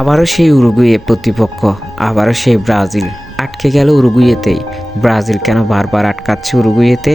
আবারও সেই উরুগুয়ে প্রতিপক্ষ, আবারও সেই ব্রাজিল। আটকে গেল উরুগুয়েতেই। ব্রাজিল কেন বারবার আটকাচ্ছে উরুগুয়েতে?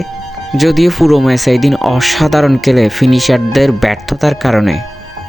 যদিও পুরো ম্যাচ এই দিন অসাধারণ খেলে ফিনিশারদের ব্যর্থতার কারণে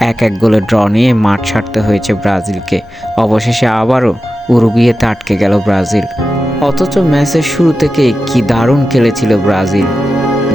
এক এক গোলে ড্র নিয়ে মাঠ ছাড়তে হয়েছে ব্রাজিলকে। অবশেষে আবারও উরুগুয়েতে আটকে গেল ব্রাজিল। অথচ ম্যাচের শুরু থেকে কি দারুণ খেলেছিল ব্রাজিল।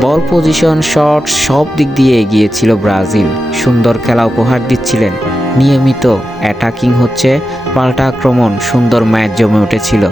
বল পজিশন, শট, সব দিক দিয়ে এগিয়েছিল ব্রাজিল। সুন্দর খেলা উপহার দিচ্ছিলেন নিয়মিত অ্যাটাকিং হচ্ছে পাল্টা আক্রমণ, সুন্দর ম্যাচ জমে উঠেছিল।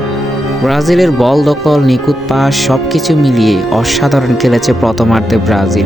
ব্রাজিলের বল দখল, নিখুঁত পাস সব কিছু মিলিয়ে অসাধারণ খেলেছে প্রথমার্ধে ব্রাজিল।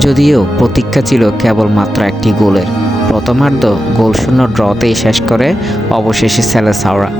যদিও প্রতীক্ষা ছিল কেবলমাত্র একটি গোলের। প্রথমার্ধ গোলশূন্য ড্রতেই শেষ করে অবশেষে সেলেসাওরা।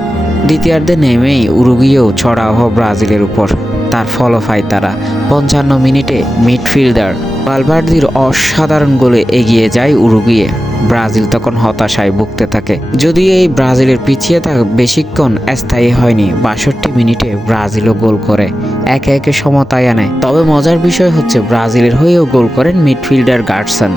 দ্বিতীয়ার্ধে নেমেই উরুগিয়েও ছড়াও ব্রাজিলের উপর। তার ফলও পায় তারা। পঞ্চান্ন মিনিটে মিডফিল্ডার বালবার্দির অসাধারণ গোলে এগিয়ে যায় উরুগুয়ে। ব্রাজিল তখন হতাশায় ভুগতে থাকে। যদিও এই ব্রাজিলের পিছিয়ে থাকা বেশিক্ষণ স্থায়ী হয়নি, বাষট্টি মিনিটে ব্রাজিলও গোল করে, একে একে সমতায় আনে। তবে মজার বিষয় হচ্ছে ব্রাজিলের হয়েও গোল করেন মিডফিল্ডার গার্ডসন।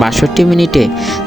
বাষট্টি মিনিটে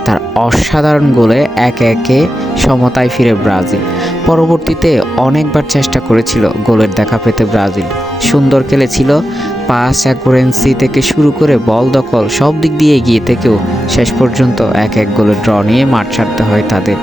তার অসাধারণ গোলে একে একে সমতায় ফিরে ব্রাজিল। পরবর্তীতে অনেকবার চেষ্টা করেছিল গোলের দেখা পেতে ব্রাজিল। সুন্দর খেলেছিল। পাস অ্যাকুরেন্সি থেকে শুরু করে বল দখল সব দিক দিয়ে এগিয়ে থেকেও শেষ পর্যন্ত এক এক গোলে ড্র নিয়ে মাঠ ছাড়তে হয় তাদের।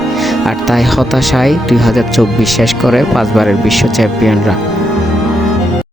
আর তাই হতাশায় দুই হাজার চব্বিশ শেষ করে পাঁচবারের বিশ্ব চ্যাম্পিয়নরা।